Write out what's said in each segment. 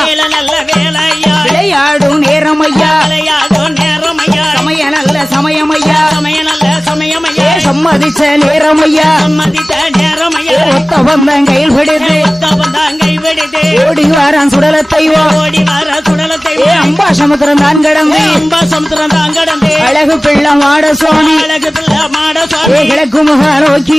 வேல நல்ல வேலையா விளையாடும் நேரம் ஐயா. விளையாடும் நேரம் ஐயா. சமய நல்ல சமயம் ஐயா. சமய நல்ல சமயம் ஐயா. சம்மதிச்ச நேரம் ஐயா? சம்மதித்த நேரம் ஐயா. ஒத்த வந்தன் கையில் பிடித்து ஒத்த வந்தான் கைவிடுது ஓடி வாரான் சுடலத்தைவோ ஓடி வர சுடலத்தை ஏ அம்பா சமுத்திரம் தான் கடந்து? அம்பா சமுத்திரம் தான் கடந்து? அழகு பிள்ளை மாட சுவாமி அழகு பிள்ளை மாட சுவாமி கிழக்கு முக நோக்கி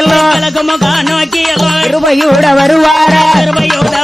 எல்லாம் கிழக்கு முக நோக்கி எல்லாம் கிருபையோட வருவாரா? வருவார்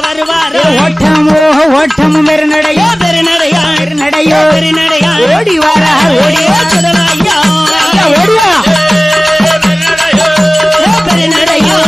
ஓட்டமோ ஓட்டமும் பெருநடையோ பெருநடையா பெருநடையோ பெருநடையா? ஓடி வாரா ஓடி ஓடி சுடலையா ஐயா, ஓடிவா பெருநடையா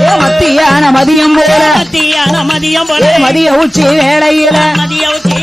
ஏ மத்தியான மதியம் போல. மத்தியான மதியம் போல. மதிய உச்சி வேளையில. மதிய உச்சி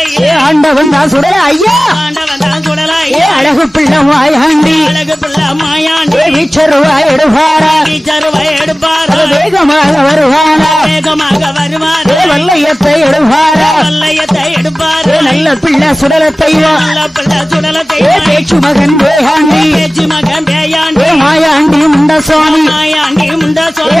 ஏ ஆண்டவன் தான் சுடல ஐயா. ஆண்டவன் தான் சுடலாய் ஏ அழகு பிள்ளை வாயாண்டி அழகு பிள்ளை மாயாண்டி. வீச்சருவாய் எடுவாரா டீச்சருவை எடுப்பார். வேகமாக வருவானா வேகமாக வருவார். ஏ வல்லையத்தை எடுவாரா வல்லையத்தை எடுப்பார். ஏ நல்ல பிள்ளை சுடலத்தைவோ நல்ல பிள்ளை சுடலத்தை ஏ பேச்சு மகன் வேகாண்டி பேச்சு மகன் பேயாண்டி ஏ மாயாண்டி முண்ட சுவாமி மாயாண்டி முண்ட ஏ சொல்லி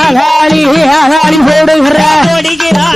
ஆகாளி ஆகாளி போடுகிறார்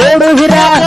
ஓடுகிறார்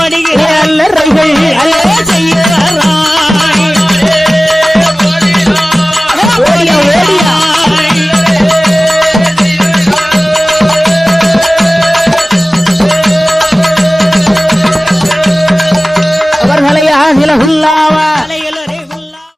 தலையா சிலகுல்லாவா